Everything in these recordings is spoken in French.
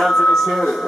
Mesdames et messieurs,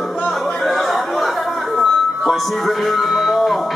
voici venu le moment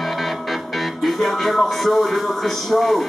du dernier morceau de notre show.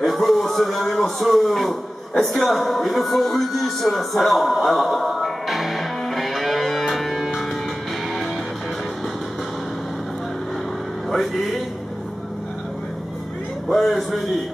Et pour ce dernier morceau, Est-ce que. il nous faut Rudy sur la scène? Alors, alors attends. Rudy? Je l'ai dit.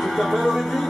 Tu t'appelles Rudy?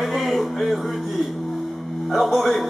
Et Rudy. Alors, Beauvais.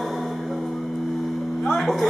Ok.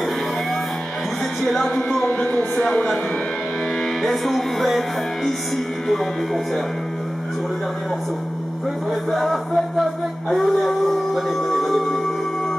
Vous étiez là tout au long du concert, on a vu. Est-ce que vous pouvez être ici tout au long du concert Sur le dernier morceau? Faire Allez, venez avec nous. Venez, venez, venez, venez.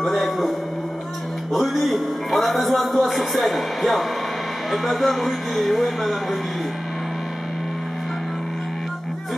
Venez avec nous. Rudy, on a besoin de toi sur scène. Viens. Et Madame Rudy, où est Madame Rudy?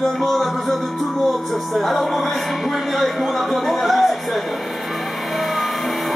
Finalement, on a besoin de tout le monde sur scène. Alors, que vous pouvez venir avec nous On a besoin d'énergie sur scène.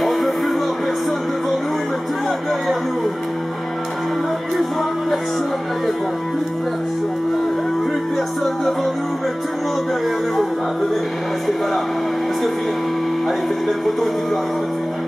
On ne peut plus voir personne devant nous, mais tout le monde derrière nous. Je ne veux plus voir personne à l'écran, plus personne. Plus personne devant nous, mais tout le monde derrière nous. Ah, venez, ne restez pas là. Parce que Philippe, allez, fais des belles photos et puis tout de suite.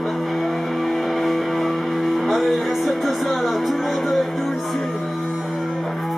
Allez, il reste quelques-uns là, tout le monde avec nous ici.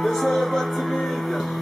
Ne soyez pas timides.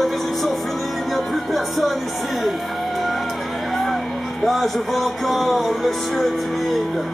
La musique sont finies, il n'y a plus personne ici. Là, je vois encore monsieur timide.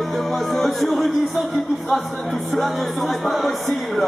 Et demoiselle. Monsieur Rudy, sans qu'il tout fasse tout cela ne serait pas possible.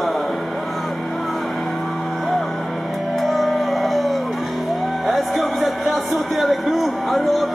Est-ce que vous êtes prêts à sauter avec nous? Alors,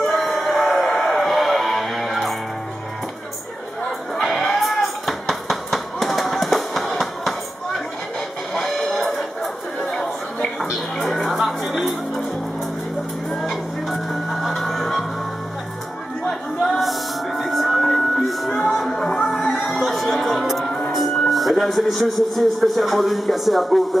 Mesdames et messieurs, ceci est spécialement dédicacé à Beauvais,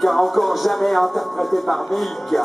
car encore jamais interprété par Milka.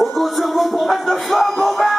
On compte sur vous pour mettre le feu à Beauvais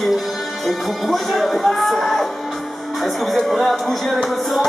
et que vous bougiez avec le son. Est-ce que vous êtes prêts à bouger avec le son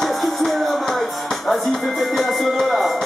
Qu'est-ce que tu es là, Vas-y, fais péter la sono là.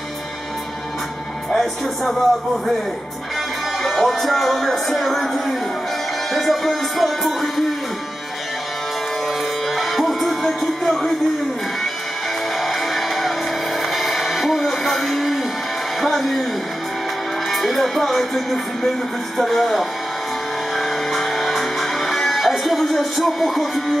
Est-ce que vous êtes chaud pour continuer?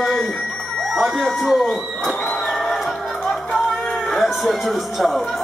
Abbiamo Abiatu! Grazie a tutti, ciao!